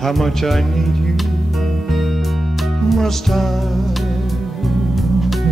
how much I need you. Must I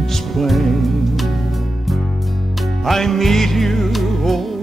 explain? I need you, oh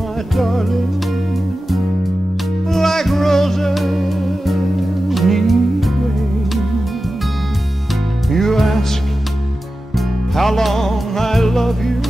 my darling, like roses need rain. You ask how long I love you.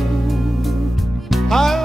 I'll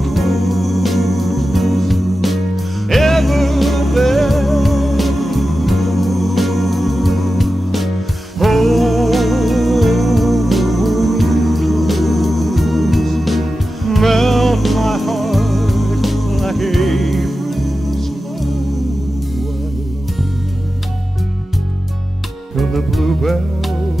the bluebells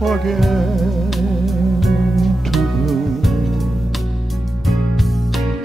again to bloom.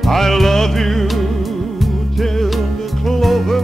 I love you till the clover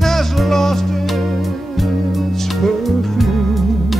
has lost its perfume.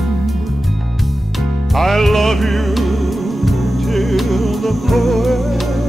I love you till the poet